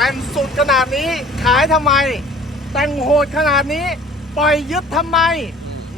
แต่งสุดขนาดนี้ ขายทำไม แต่งโหดขนาดนี้ ปล่อยยึดทำไม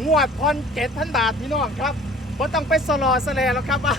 งวดพรเจ็ดพันบาทพี่น้องครับว่าต้องไปสลอสแลแล้วครับว่า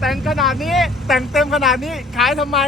แต่งขนาดนี้แต่งเต็มขนาดนี้ขายทำไม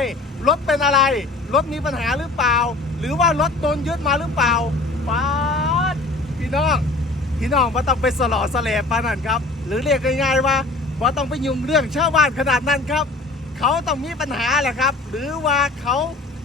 รถเป็นอะไร รถมีปัญหาหรือเปล่า หรือว่ารถโดนยึดมาหรือเปล่าป๊าดพี่น้อง พี่น้องว่าต้องไปสลอสแลปานนั้นครับ หรือเรียกง่ายๆว่าว่าต้องไปยุ่งเรื่องชาวบ้านขนาดนั้นครับ เขาต้องมีปัญหาแหละครับ หรือว่าเขา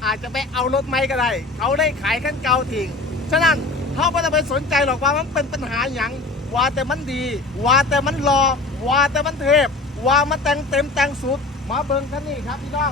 อาจจะไปเอารถไม่ก็ได้ เขาได้ขายขั้นเก่าทิ้งฉะนั้นเขาไม่ต้องไปสนใจหรอกว่ามันเป็นปัญหาอย่างว่าแต่มันดี ว่าแต่มันรอ ว่าแต่มันเทพ ว่ามันแต่งเต็มแต่งสุด มาเบิ่งคันนี้ครับพี่น้อง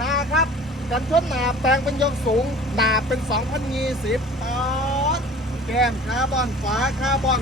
นาครับกันชนหนาแปลงเป็นยกสูงหนาเป็น 2020อ๋อแก้มคาร์บอนฝาคาร์บอน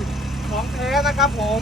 ของแท้นะครับผม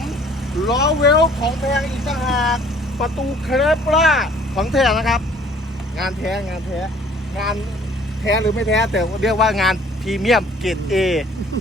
ล้อเวลของแพงอีกต่างหากประตูเครปล่าของแท้นะครับ งานแท้งานแท้ งานแท้หรือไม่แท้แต่เรียกว่างานพรีเมียมเกรดเอ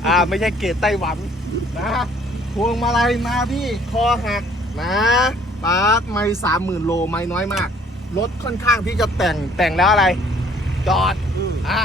อ่าไม่ใช่เกรดไต้หวันนะพวงมาลัยมาพี่คอหักนะปาร์ตไม่สามหมื่นโลไม่น้อยมาก รถค่อนข้างที่จะแต่งแต่งแล้วอะไร จอดอ่า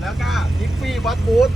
แล้วก็ยิปฟี่วัดบูธ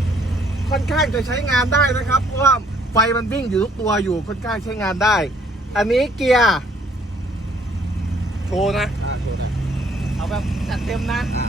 ค่อนข้างจะใช้งานได้นะครับ เพราะว่าไฟมันวิ่งอยู่ทุกตัวอยู่ค่อนข้างใช้งานได้ อันนี้เกียร์ โชว์นะอ่าโชว์หน่อยเอาแบบจัดเต็มนะอ่า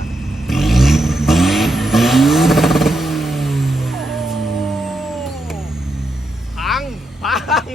พังพัง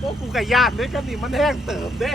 พวกกูกับญาติด้วยกันนี่มันแห้งเติบเด้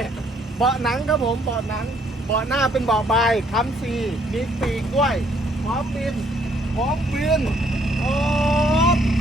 เบาะหนังครับผมเบาะหนังเบาะหน้าเป็นเบาะใบค้ำซีมีปีกด้วยพร้อมบินพร้อมบินโอ้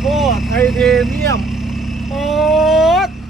โหไทเทเนียมโอ้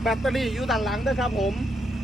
แบตเตอรี่อยู่ด้านหลังด้วยครับผม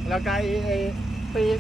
แล้วก็ไอ้ไอ้ปีก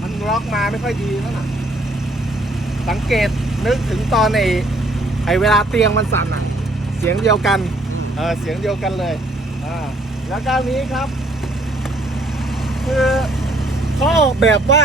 มันล็อกมาไม่ค่อยดีนั่นน่ะ สังเกตนึกถึงตอนไอ้ไอ้เวลาเตียงมันสั่นอะ เสียงเดียวกันเออเสียงเดียวกันเลยอ่าแล้วก็อันนี้ครับ คือเขาออกแบบว่า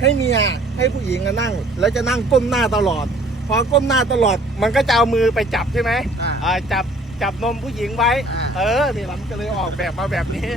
ให้เมียให้ผู้หญิงอะนั่ง แล้วจะนั่งก้มหน้าตลอด พอก้มหน้าตลอด มันก็จะเอามือไปจับใช่ไหมอ่าอ่าจับจับนมผู้หญิงไว้อ่าเออนี่มันก็เลยออกแบบมาแบบนี้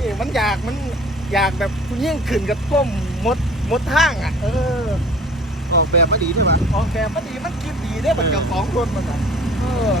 นี่มันอยากมันอยากแบบผู้หญิงขึ้นกับก้มมด มดทางอะ เออออกแบบมาดีด้วยมั้ยออกแบบมันดีมันคิดดีได้แบบเจ้าของรถมันอะเออ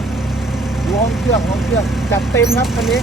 ดูห้องเครื่องห้องเครื่องจัดเต็มครับคันนี้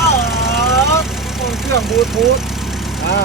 อ๋อห้องเครื่องบลูทูธอ่า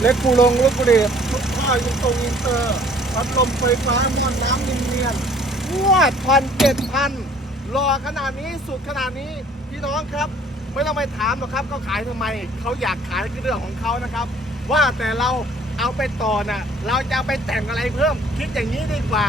เล็กกูลงเล็กกูเดชทุกข้อยิงตรงอินเตอร์พัดลมไฟฟ้าม้วนน้ำเนียนๆงวดพันเจ็ดพันรอขนาดนี้สุดขนาดนี้พี่น้องครับ ไม่ต้องไปถามหรอกครับเขาขายทำไมเขาอยากขายก็เรื่องของเขานะครับ ว่าแต่เราเอาไปต่อน่ะ เราจะเอาไปแต่งอะไรเพิ่ม คิดอย่างนี้ดีกว่า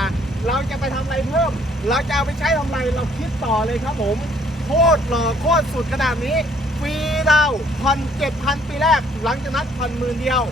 เราจะไปทำอะไรเพิ่ม เราจะเอาไปใช้ทำอะไรเราคิดต่อเลยครับผม โคตรหล่อโคตรสุดขนาดนี้ฟรีดาวผ่อนเจ็ดพันปีแรก หลังจากนั้นผ่อนหมื่นเดียว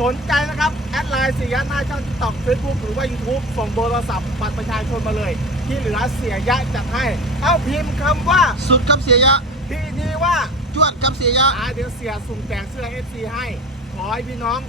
สนใจนะครับ แอดไลน์เสียหน้าช่องทิกตอกเฟซบุ๊กหรือว่า YouTube ส่งเบอร์โทรศัพท์บัตรประชาชนมาเลย ที่เหลือเสียยะจัดให้ เอาพิมพ์คำว่าสุดครับเสียยะ ทีทีว่าจวดครับเสียยะอ่าเดี๋ยวเสียสุ่มแจกเสื้อ FC ให้ ขอให้พี่น้อง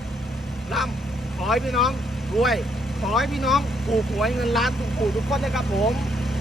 ร่ำขอให้พี่น้องรวย ขอให้พี่น้องถูกหวยเงินล้านถูกปู่ทุกคนนะครับผม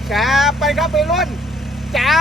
แชร์ไปครับไปรุ่นแจ้า